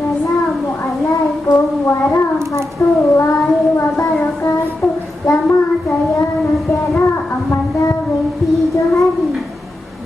Assalamualaikum warahmatullahi wabarakatuh Nama saya Nutera Amanda Wenti Johari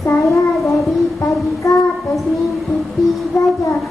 Saya dari Tadika Tasmin Piti Gajah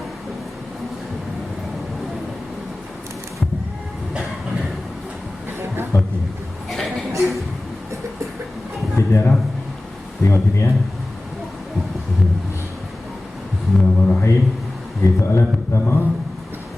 Okey. Okey. Tengok sini ya. Okey, soalan pertama.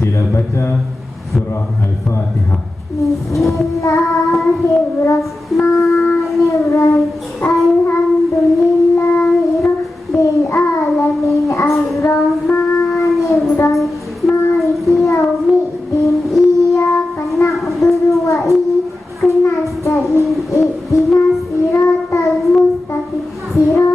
Sila baca surah Al-Fatihah. Bismillahirrahmanirrahim. Alhamdulillahirabbil alamin arrahmanirrahim. Maliki yaumiddin. Iyyaka na'budu wa iyyaka nasta'in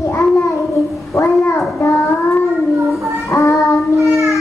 maghdubi 'alaihim waladdallin amin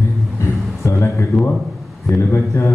Eh, Soalan kedua. Sila baca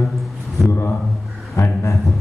surah An-Nasr.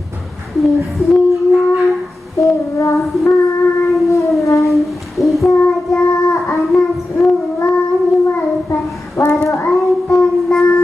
Bismillahirrahmanirrahim Iza ja'a nasrullahi wal fath Wa ra'aitan nasa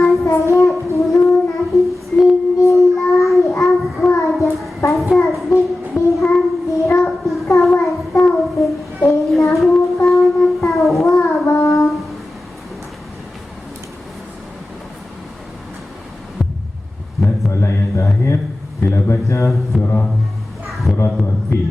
Fasabbih bihamdi rabbika wastaghfir Innahu kana tawwaba Dan soalan yang terakhir. Sila baca surah surah Al-Fil.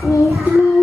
Bismillahirrahmanirrahim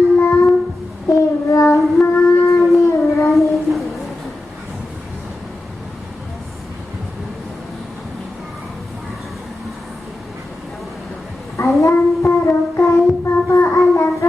Alam taro papa alam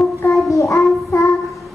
buka di asa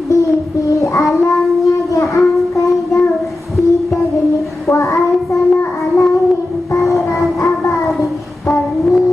di fil alam ya jangan kay daw si tadi wa asala alaihi pairan abadi tarmi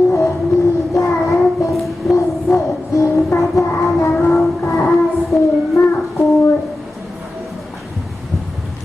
di jalate mese jin pada alam ka asil makul.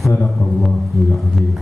Sadaqallahul azim.